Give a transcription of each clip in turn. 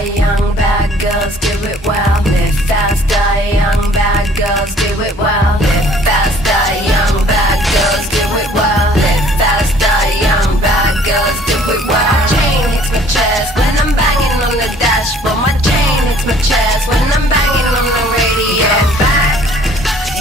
Die young bad girls do it well. Live fast, die young bad girls do it well. Live fast, die young bad girls do it well. Live fast, die young bad girls do it well. My chain hits my chest when I'm banging on the dashboard. My chain hits my chest when I'm banging on the radio. Get back,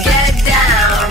get down.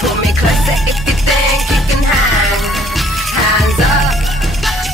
Pull me closer if you think you can hang. Hands up,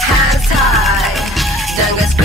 hands high. Don't get